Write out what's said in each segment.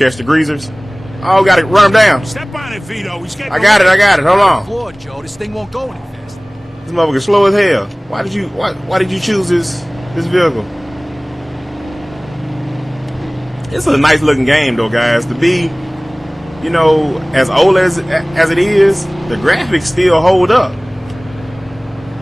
catch the greasers. Oh, got it. run them down. Step on it, Vito. He's getting I got it. I got it. Hold on. Floor, Joe. This thing won't go any faster. This motherfucker slow as hell. Why did you why why did you choose this this vehicle? It's a nice looking game though, guys. To be, you know, as old as as it is, the graphics still hold up.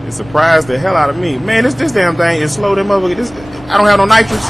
It surprised the hell out of me. Man, this this damn thing is slow. That motherfucker. This I don't have no nitrous.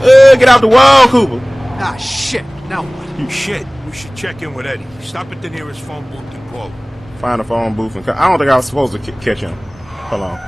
Uh, get out the wall, Cooper. Ah, shit. Now what? Shit. We should check in with Eddie. Stop at the nearest phone booth and call. Find a phone booth and. I don't think I was supposed to catch him. Hold on.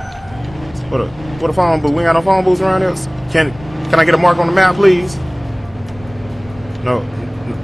What a what a phone booth? We ain't got no phone booths around here. Can can I get a mark on the map, please? No,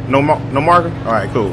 no, no marker. All right, cool.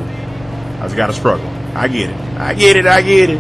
I just got to struggle. I get it. I get it. I get it.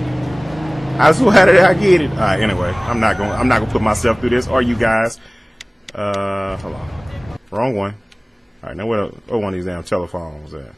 I swear to I get it. All right. Anyway, I'm not gonna I'm not gonna put myself through this. Or you guys. Uh, hold on. Wrong one. All right. Now where where one of these damn telephones at?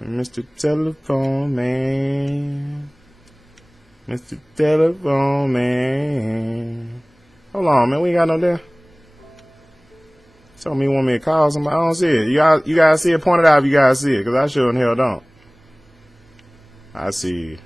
Mr. Telephone Man. Mr. Telephone Man. Hold on, man. We ain't got no there. Tell me you want me to call somebody. I don't see it. You guys, you guys see it? Point it out if you guys see it, because I sure in hell don't. I see,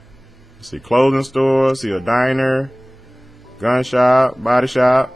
I see clothing store, see a diner, gun shop, body shop,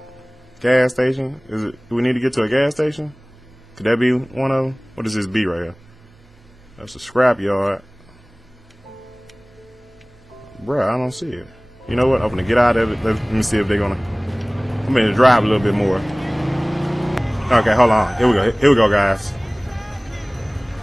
gas station. Is it? Do we need to get to a gas station? Could that be one of them? What does this be right here? That's a scrap yard. Bruh, I don't see it. You know what? I'm gonna get out of it. Let, let me see if they're gonna. I'm gonna drive a little bit more. Okay, hold on. Here we go. Here we go, guys.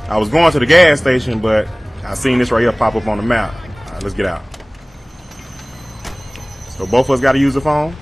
I was going to the gas station, but I seen this right here pop up on the map. All right, let's get out. So both of us got to use the phone.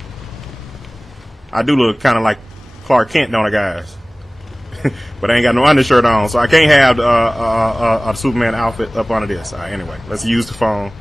I do look kind of like Clark Kent, don't I, guys? but I ain't got no undershirt on, so I can't have uh, uh, uh, a Superman outfit up under this. Right, anyway, let's use the phone.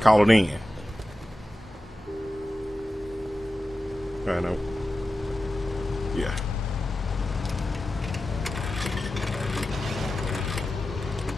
Call it in. I know. Yeah.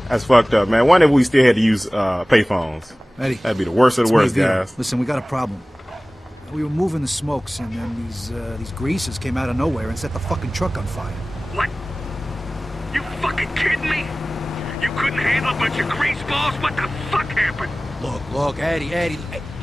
That's fucked up, man. Wonder if we still had to use uh, payphones. Eddie. That'd be the worst of the worst, guys. Listen, we got a problem. We were moving the smokes, and then these uh, these greasers came out of nowhere and set the fucking truck on fire. What? You fucking kidding me? You couldn't handle a bunch of grease balls? What the fuck happened? Look, look, Eddie, Eddie.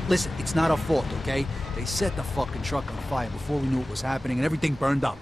Listen, it's not our fault, okay? They set the fucking truck on fire before we knew what was happening, and everything burned up.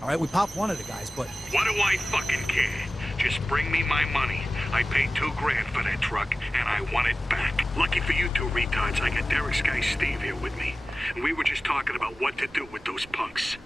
All right, we popped one of the guys, but What do I fucking care? Just bring me my money. I paid two grand for that truck, and I want it back. Lucky for you two retards, I got Derek's guy Steve here with me. And we were just talking about what to do with those punks.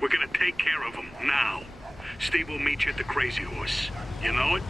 We're gonna take care of them now. Steve will meet you at the Crazy Horse. You know it?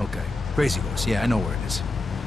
okay. Crazy horse, yeah, I know where it is.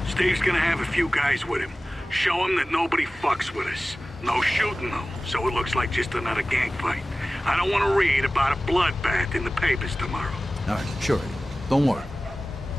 Steve's gonna have a few guys with him. Show him that nobody fucks with us. No shooting, though, so it looks like just another gang fight. I don't want to read about a bloodbath in the papers tomorrow. All right, sure, Don't worry.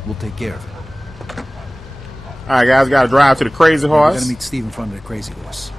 We'll take care of it. All right, guys, got to drive to the Crazy We Horse. gotta meet Steve in front of the crazy horse.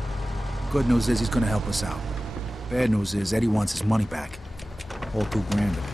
Good news is he's gonna help us out. Bad news is Eddie wants his money back. All two grand of it.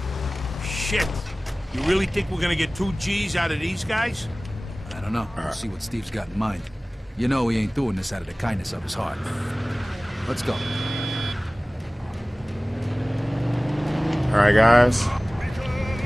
Shit. You really think we're gonna get two G's out of these guys? I don't know. We'll see what Steve's got in mind. You know he ain't doing this out of the kindness of his heart. Let's go. All right, guys,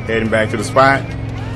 heading back to the spot.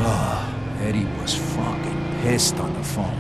Ah, Eddie was fucking pissed on the phone.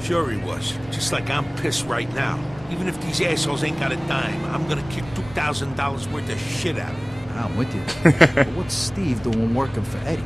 Sure he was. Just like I'm pissed right now. Even if these assholes ain't got a dime, I'm gonna kick $2,000 worth of shit out of them. I'm with you. but what's Steve doing working for Eddie?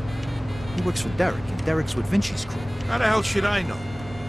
He works for Derek, and Derek's with Vinci's crew. How the hell should I know?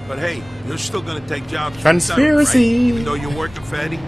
But hey, you're still gonna take jobs from Conspiracy. Sutter, right? Even though you're working for Eddie,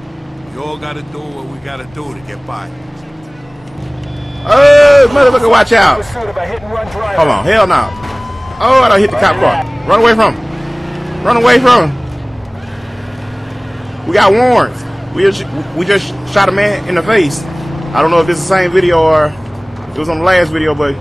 we all gotta do what we gotta do to get by. Oh, motherfucker, watch out. Hold on, hell no. Oh, I don't hit the cop car. Run away from him. Run away from him. We got warrants. We just, we just shot a man in the face. I don't know if this is the same video or it was on the last video, but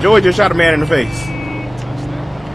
Joey just shot a man in the face.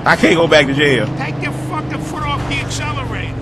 I can't go back to jail. Take your fucking foot off the accelerator.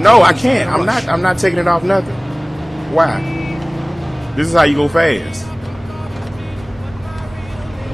No, I can't. I'm not. I'm not taking it off nothing. Why? This is how you go fast.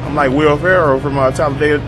I'm like Will Ferrell from uh, Talladega,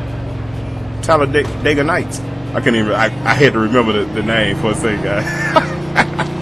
Talladega Nights. I couldn't even. I, I had to remember the, the name for a second.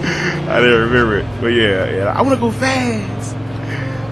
I didn't remember it, but yeah, yeah. I want to go fast.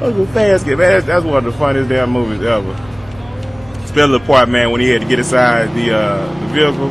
Uncle Fast Kid, man, that's, that's one of the funniest damn movies ever. Especially the part, man, when he had to get inside the uh, the vehicle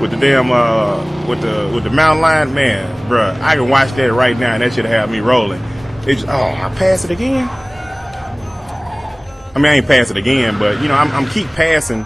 with the damn uh, with the with the mountain lion, man, bruh, I can watch that right now, and that should have me rolling. It's oh, I passed it again. I mean, I ain't pass it again, but you know, I'm, I'm keep passing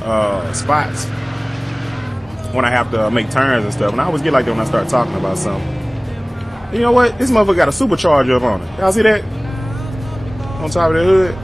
uh, spots when I have to make turns and stuff, and I always get like that when I start talking about something. You know what? This motherfucker got a supercharger up on it. Y'all see that? On top of the hood.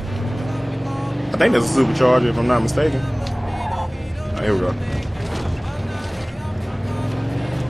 I think that's a supercharger if I'm not mistaken. Oh, here we go.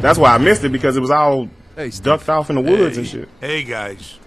That's why I missed it because it was all Hey, Steve. ducked off in the woods and Hey, shit. Hey, guys.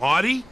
Marty?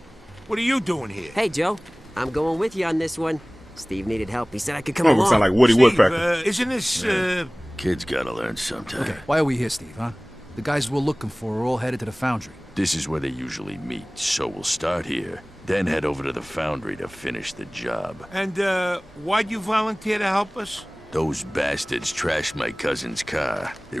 What are you doing here? Hey, Joe. I'm going with you on this one. Steve needed help. He said I could come Come on, along. sound like Woody Steve, Woodpecker. uh, isn't this, uh... Kids gotta learn sometime. Okay, why are we here, Steve, huh? The guys we're looking for are all headed to the foundry. This is where they usually meet, so we'll start here, then head over to the foundry to finish the job. And, uh, why'd you volunteer to help us? Those bastards trashed my cousin's car. They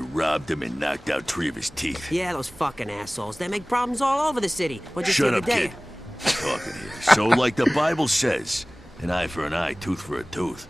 robbed him and knocked out three of his teeth. Yeah, those fucking assholes. They make problems all over the city. What'd you Shut say up, today? kid. Talking here. So, like the Bible says, an eye for an eye, tooth for a tooth.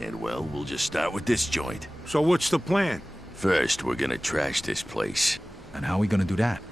And, well, we'll just start with this joint. So what's the plan? First, we're gonna trash this place. And how are we gonna do that?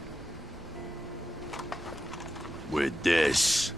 With this.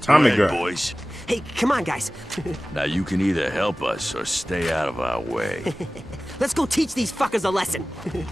Tommy Go ahead, gun. boys. Hey, come on, guys. Now, you can either help us or stay out of our way. Let's go teach these fuckers a lesson.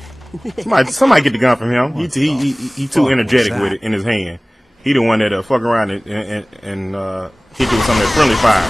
Somebody, somebody get the gun from him. He, he, he, he, he too energetic with it in his hand. He the one that uh, fuck around and and, and uh, he do some of that friendly fire.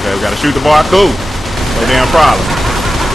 Okay, we gotta shoot the bar. Cool. No damn problem.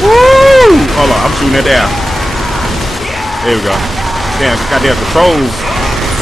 Woo! Hold on, I'm shooting it down. There we go. Damn, goddamn controls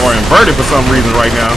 are inverted for some reason right now.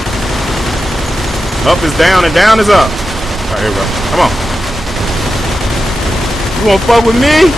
Up is down and down is up. Alright, here we go. Come on. You wanna fuck with me?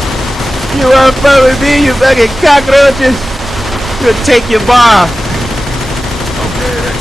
You wanna fuck with me, you fucking cockroaches? You'll take your bar.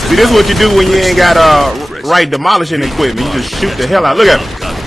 See, this is what you do when you ain't got uh right demolishing equipment. You just shoot the hell out. Look at.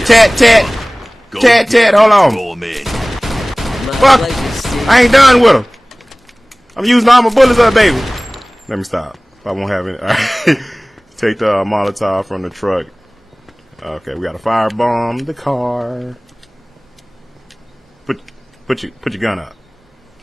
Tat tat. Tat, tat, hold on. Roll 'em in. My Fuck. pleasure, I ain't done with him. I'm using all my bullets up, baby. Let me stop. I won't have it. All right. Take the uh, Molotov from the truck. Okay, we got to firebomb the car. Put, put your, put your gun up.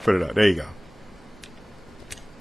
Put it up. There you go.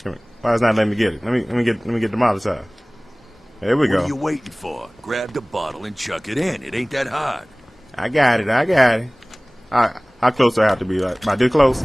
Come. Why is not letting me get it? Let me, let me get, let me get the Molotov. There we What go. are you waiting for? Grab the bottle and chuck it in. It ain't that hard. I got it. I got it. I, how close do I have to be? Like, about this close?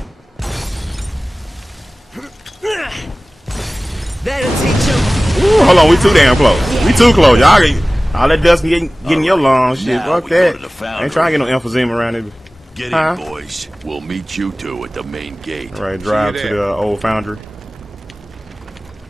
That'll teach them. Ooh, hold on, we too damn close. We too close. Y'all get all that dust getting getting your lungs. Shit, Now fuck that. I foundry. ain't trying to get no emphysema around it. Get Huh? in, boys. We'll meet you two at the main gate. All right, drive to the uh, old foundry.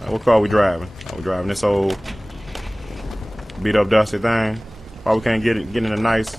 Uh, what car are we driving? Are we driving this old beat up dusty thing? Why we can't get it get in a nice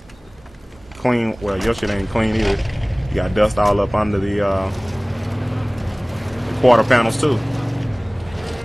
clean? Well, your shit ain't clean either. You got dust all up under the, uh, the quarter panels too.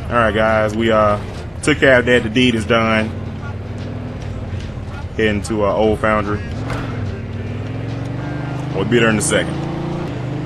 All right, guys, we uh took care of that. The deed is done. Heading to uh, old foundry. We'll be there in a second.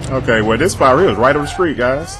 Okay, well, this fire is right up the street, guys.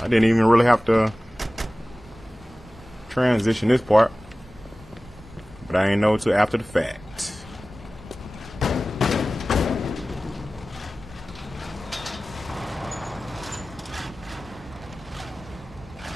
I didn't even really have to transition this part. But I ain't know till after the fact.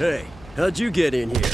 Hey, how'd you get in here?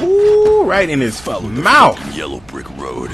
Ooh, right in his mouth. Yellow brick road.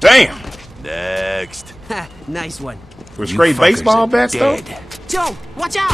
Damn. Next. Ha, nice one. With straight baseball bats, though? Joe, watch out!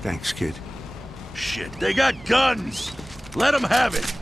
Thanks, kid. Shit, they got guns. Let them have it.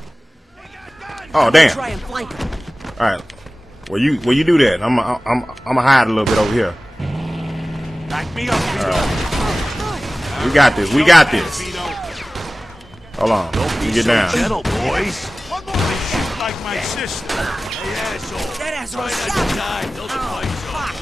Oh, damn. Try and flank. All right. Well, you well you do that. I'm I'm I'm I'm gonna hide a little bit over here. Back me up, Vito. We got this. We got this. Hold on. Don't Let be me get so down. gentle, boys. One more. They shoot like my sister. Hey, asshole. That asshole Try not shot. to die. Those are my Fuck.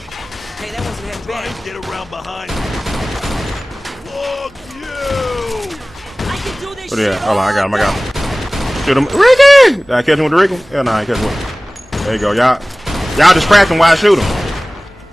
Hey, that wasn't half Try bad. and get around behind. Fuck you! I can do this oh, yeah. Hold on, I got him. I got all him. Shoot him. Ricky! Did I catch him with the Ricky? Yeah, no, I catch him with There you go. Y'all, y'all distract him while I shoot him.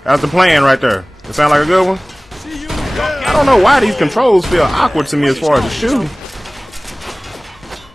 That's the plan right there. It sound like a good one? I don't know why these controls feel awkward to me as far as the shooting.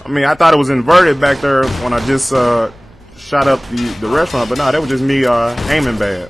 I mean, I thought it was inverted back there when I just uh, shot up the, the restaurant, but no, that was just me uh, aiming bad.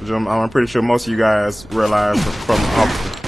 Which I'm, I'm pretty sure most of you guys realize from off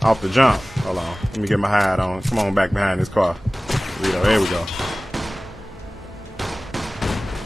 the, off the jump. Hold on, let me get my hide on. Come on back behind this car. There we go.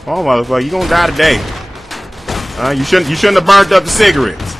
Oh, motherfucker, you gonna die today. Uh, you shouldn't you shouldn't have burned up the cigarettes.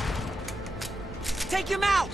Take him out!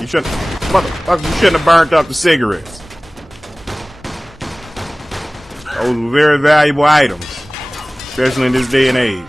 You shouldn't motherfucker, you shouldn't have burned up the cigarettes. Those were very valuable items. Especially in this day and age.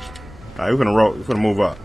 Alright, we're gonna roll we're gonna move up.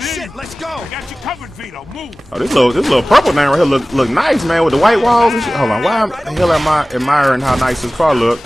Shit, let's go. I got you covered, Vito. Move. Oh, this little this little purple thing right here look look nice, man, with the white walls and shit. Hold on, why am, the hell am I admiring how nice this car look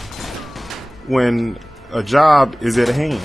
when a job is at hand?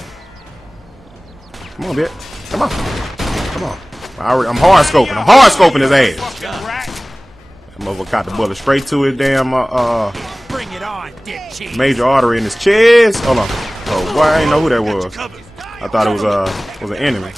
Come on, bitch. Come on. Come on. I already, I'm hard scoping. I'm hard scoping his ass. That motherfucker caught the bullet straight to his damn uh, uh Bring it on, dick cheese. major artery in his chest. Hold on. Oh boy, I didn't know who that was. I thought it was uh was an enemy.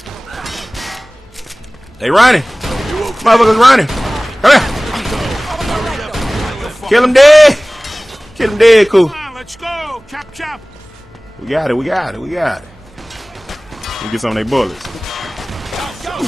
They running. Motherfuckers running. Come here. Kill him dead. Kill him dead, cool. Let's go. Chop, chop. We got it, we got it, we got it. Get some of their bullets.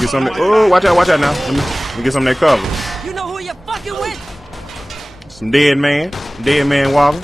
Get some of their, oh, watch out, watch out now. Let me, let me get some of their cover. You know who you're fucking with? Some dead man. Dead man walking.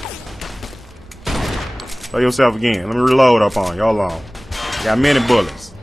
Throw yourself again. Let me reload up on y'all long. Got many bullets.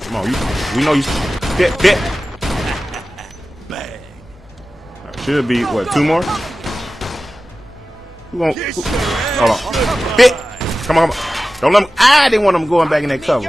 Come on, you, we know you. Pit, pit. Should be what? Two more. Who? Who, hold on. Pit. Come on, come on. Don't let them. I didn't want them going back in that cover.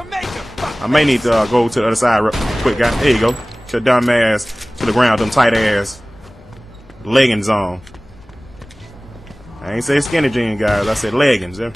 I may need to uh, go to the other side real quick, guy. There you go. Get your dumb ass to the ground, them tight ass leggings on. I ain't say skinny jeans, guys. I said leggings. I'm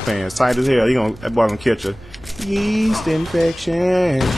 pants tight as hell. You gonna that boy gonna catch a yeast infection.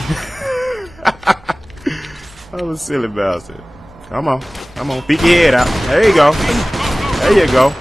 I was silly bastard. Come on, come on, peek your head out. There you go. There you go.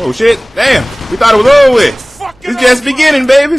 Oh shit! Damn, we thought it was over with. It's just beginning, baby.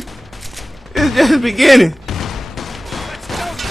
It's just beginning.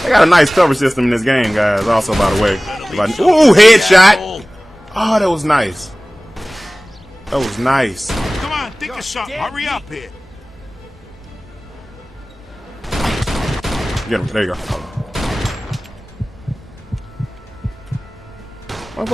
They got a nice cover system in this game, guys. Also, by the way, ooh, headshot. Oh, that was nice. That was nice. Come on, think of something. Hurry up here. Get him. There you go.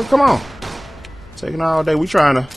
Come on. Taking all day. We trying to.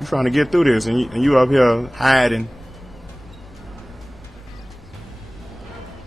We trying to get through this, and you, and you up here hiding.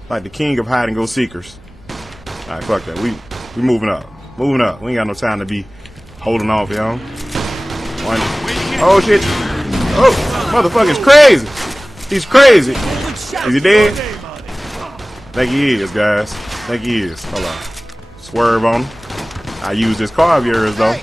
Like the king of hide and go seekers. All right, fuck that. We we moving up, moving up. We ain't got no time to be holding off, yo. One. Oh shit. Oh, motherfucker's crazy. He's crazy. Is he dead? think he is, guys. think he is. Hold on. Swerve on him. I use this car of yours though.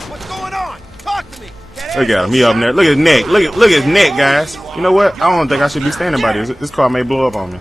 Look at him. He up in there. Look at his neck. Look at look at his neck, guys. You know what? I don't think I should be standing by this. This car may blow up on me.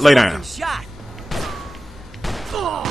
Lay down. Oh,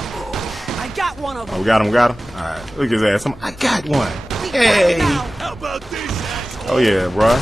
I got one of Oh, we got him. We got him. All right. Look at his ass. I'm- I got one. Hey. How about this, asshole? Oh yeah, bro.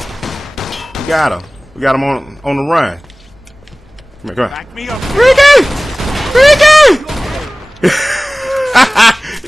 We got him. We got him on on the run. Come here, come here. Back me up. Ricky! Ricky!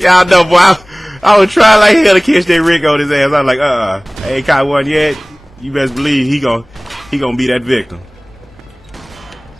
Y'all know, boy. I, was trying like hell to catch that Rick on his ass. I was like, uh, I ain't caught one yet. You best believe he gon' he gonna be that victim.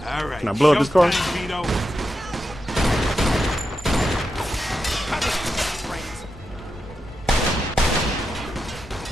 All right. Can I blow up this car?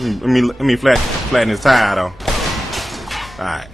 Let me let me flat flatten his tire though. All right,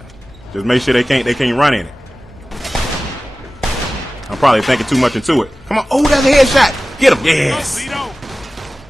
just make sure they can't they can't run in it. I'm probably thinking too much into it. Come on, oh that's a headshot. Get him, yes.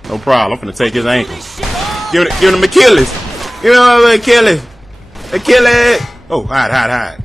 No problem. I'm finna take his ankle. Give it, give him Achilles. Give him Achilles. Achilles. Oh, hide, hide, hide.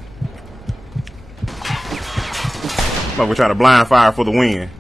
But we're trying to blind fire for the win.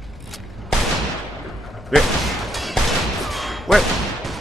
Yeah. What?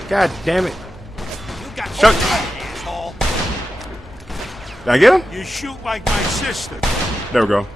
God damn it. You got Shut-. Did I get him? You shoot like my sister. There we go.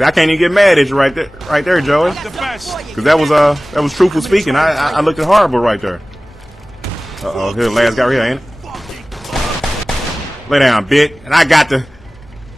See, I can't even get mad at you right there, right there, Joey. Because that was uh that was truthful speaking. I, I I looked at horrible right there. Uh oh, here's the last guy here, ain't it? Lay down, bit. And I got the,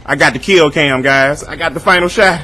I got the kill cam, guys. I got the final shot.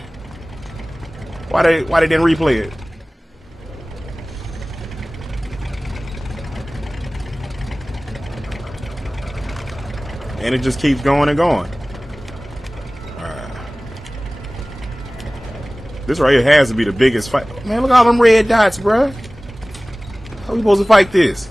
Why they, why they didn't replay it? And it just keeps going and going. This right here has to be the biggest fight. Man, look at all them red dots, bruh. How we supposed to fight this?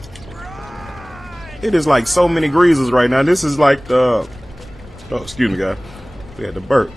It is like so many greasers right now. This is like the. Oh, excuse me, guy. We had to burp.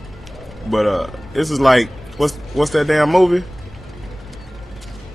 But uh, this is like what's what's that damn movie?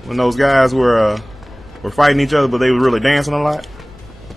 When those guys were uh were fighting each other, but they were really dancing a lot.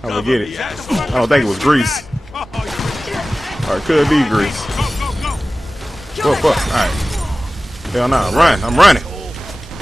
I forget it. I don't think it was Grease. Or it could be Grease. Go, fuck. Alright. Hell no. Run. I'm running.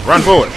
Run forward.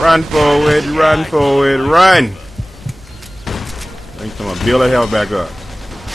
Run forward. Run forward. Run. I I'm gonna build that health back up.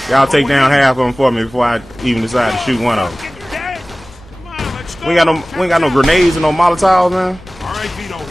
Y'all take down half of them for me before I even decide to shoot one of them. We ain't got no, we ain't got no grenades and no Molotovs, man.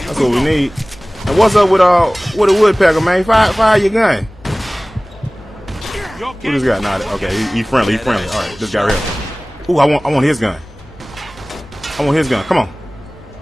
That's what we need. And what's up with uh, with a woodpecker, man? Fire, fire your gun. Who this guy? Not okay. He, he friendly. He friendly. All right, this guy here. Ooh, I want, I want his gun. I want his gun. Come on.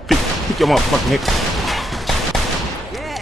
Peek, peek your motherfucking head.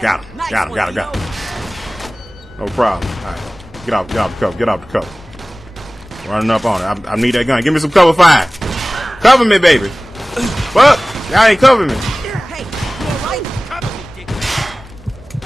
Got him. Got him. Got him. Got him. No problem. All right. Get out. Get out the cover. Get out the cover. Running up on it. I, I need that gun. Give me some cover fire. Cover me, baby. What? Y'all ain't cover me.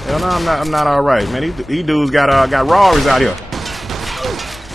Hell no, I'm not. I'm not all right, man. These, these dudes got uh, got Rarries out here.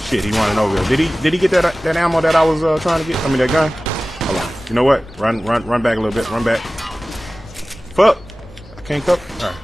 Shit, he running over here. Did he? Did he get that that ammo that I was uh, trying to get? I mean, that gun. You know what? Run, run, run back a little bit. Run back. Fuck. I can't cover. All right.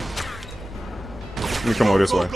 Let me come over this way.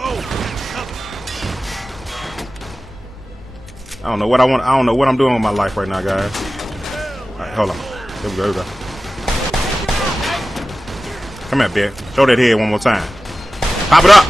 I don't know what I want. I don't know what I'm doing with my life right now, guys. All right, hold on. Here we go. Here we go. Come here, bitch. Show that head one more time. Pop it up.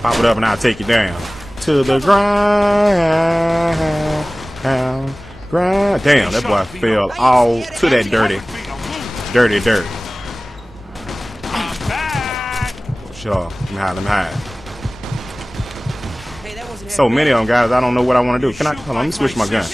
Pop it up, and I'll take you down to the ground. Grind. Damn, that boy fell all to that dirty, dirty dirt. Sure. Oh, let me hide. Let me hide. So many of them, guys. I don't know what I want to do. Can I? Hold on. Let me switch my gun.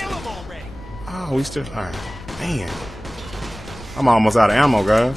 Oh, we still. All right. Man, I'm almost out of ammo, guys.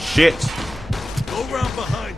Shit. Go round behind.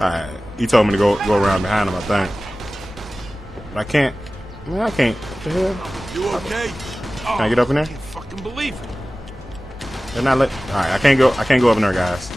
All right. He told me to go go around behind him. I think. But I can't. Man, I can't. What the hell? You okay? Can I get up in there? I Can't fucking believe it. They're not let. All right. I can't go. I can't go up in there, guys.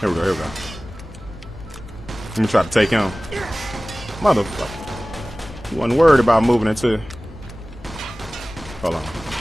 Here we go. Here we go. Let me try to take him. Motherfucker. He wasn't worried about moving into. Hold on.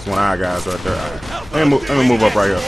That's one of our guys right there. Right. Let me move, let me move up right here.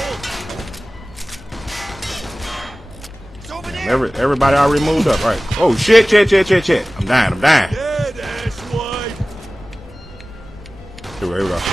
Every, everybody already moved up, right? Oh shit, shit, shit, shit, shit. I'm dying, I'm dying. Here we go, here we go. It's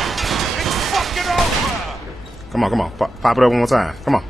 fucking over! Come on, come on. Pop, pop it up one more time. Come on.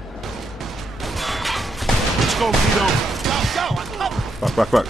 Let's go, Vito. Fuck, fuck, fuck.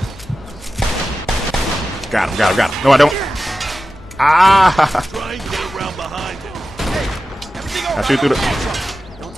Got him, got him, got him. No, I don't. Ah! I shoot through the. Don't.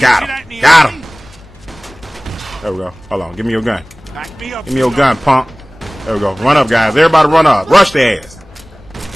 Got him. Got him. There we go. Hold on. Give me your gun. Back me up. Give me your gun, punk. There we go. Run up, guys. Everybody run up. Rush their ass.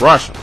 Rush them.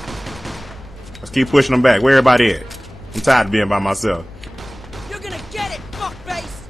Let's keep pushing them back. Where everybody at? I'm tired of being by myself. You're gonna get it, fuckface!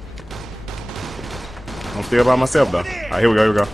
I'm still by myself, though. All right, here we go. Here we go.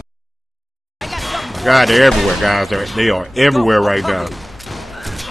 God, they're everywhere, guys. They're, they are everywhere right now.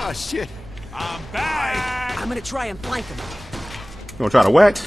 Ah, shit. I'm back. I'm gonna try and flank him. You gonna try to whack?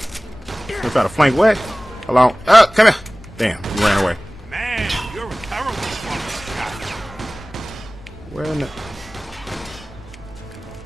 You gonna try to flank whack? Hold on. Oh, come here. Damn, you ran away. Man, you're a terrible fucking shot. Where in the...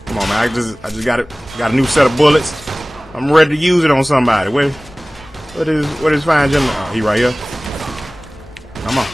Come on, man. I just, I just got it. Got a new set of bullets. I'm ready to use it on somebody. Where, what is, what is fine gentleman? Oh, he right here. Come on,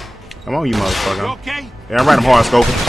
come on, you You motherfucker. okay? Yeah, I'm right. I'm hard scoping.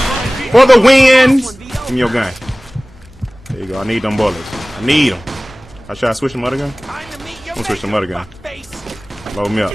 For the win. Give me your gun. There you go. I need them bullets. I need them. I try to switch them other gun. I'm gonna switch them other gun. Load me up.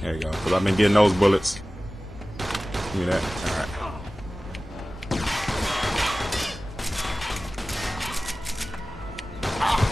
There you go. Cause I've been getting those bullets. Give me that. All right.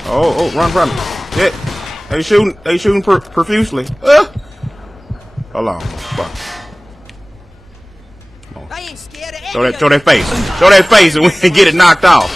Oh, oh, run from me. Yeah. They shooting, they shooting profusely. Uh. Hold on. Fuck. I ain't scared of Show that, show that face. Show that face and we can get it knocked off.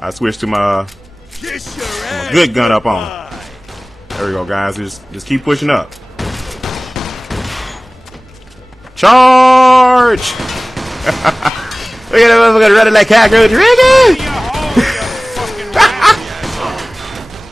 I switched to my ass. good gun up on. There we go, guys. Just, just keep pushing up. Charge! Look at that motherfucker running like cockroach. Ricky!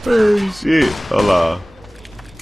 Oh shit. Hold on.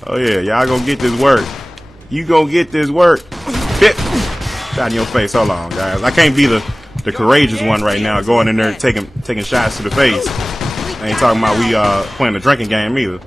Oh yeah, y'all gonna get this work. You gonna get this work. Shot in your face. Hold on, guys. I can't be the, the courageous one right now, going in there taking taking shots to the face. I ain't talking about we uh playing a drinking game either.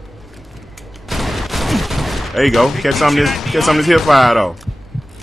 There you go. Catch some of this catch some of this hip fire though.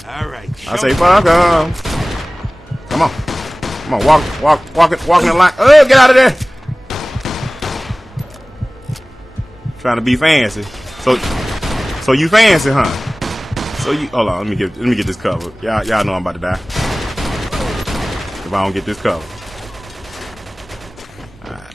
All right. I say fuck 'em. Come on. Come on, walk walk walk it walk in the line. Oh get out of there. Trying to be fancy. So so you fancy, huh? So you hold on, let me get let me get this cover. Y'all y'all know I'm about to die. If I don't get this cover. Alright.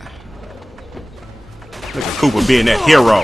Look at Cooper being that hero.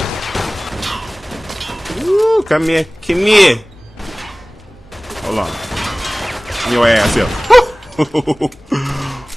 Ooh, come here, come here. Hold on. Your ass here.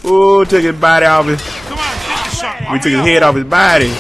Ooh, took his body off his. We took his head off his body.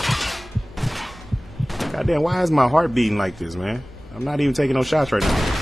Goddamn, why is my heart beating like this, man? I'm not even taking no shots right now.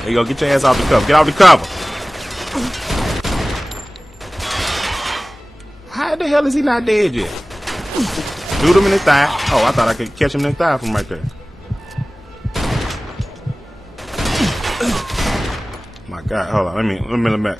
There you go, get your ass off the cover. Get off the cover. How the hell is he not dead yet? Shoot him in the thigh. Oh, I thought I could catch him in the thigh from right there. My God, hold on. Let me let me let me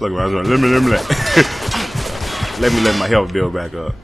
look I was. Let me let me let let me let my health build back up.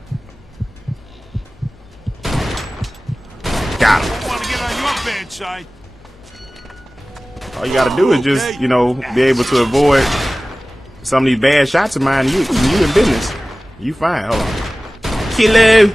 Side. All you gotta do is just, you know, be able to avoid some of these bad shots of mine. You you in business. You fine. Hold on. Kill him.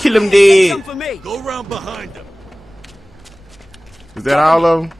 Kill him dead. Go around behind them. Is that all of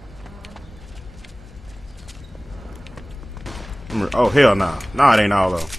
them? Oh hell no. No, it ain't all of them.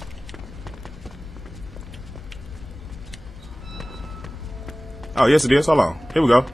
Oh yes it is. Hold on. Here we go.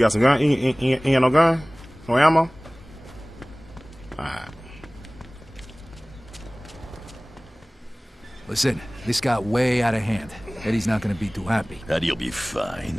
You got some gun? You ain't, ain't, ain't got no gun? No ammo? Alright. Listen, this got way out of hand. Eddie's not gonna be too happy. Eddie'll be fine.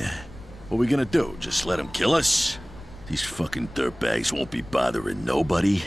What we gonna do? Just let him kill us? These fucking dirtbags won't be bothering nobody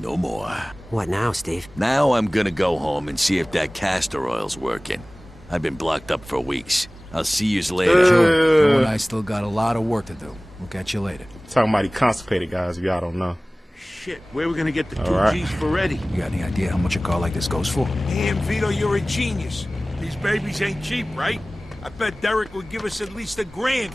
no more. What now, Steve? Now I'm gonna go home and see if that castor oil's working. I've been blocked up for weeks. I'll see yous later. Joe and I still got a lot of work to do. We'll catch you later. Talking about he constipated, guys, if y'all don't know. Shit, where we gonna get the two All right. G's for Eddie? You got any idea how much a car like this goes for? Damn, Vito, you're a genius. These babies ain't cheap, right? I bet Derek would give us at least a grand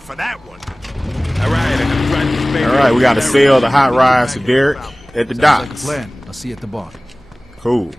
for that one. All right, I'm gonna drive this baby. All right, we got to sell the hot rides to Derek at the Sounds like a docks. plan. I'll see you at the bar. Cool.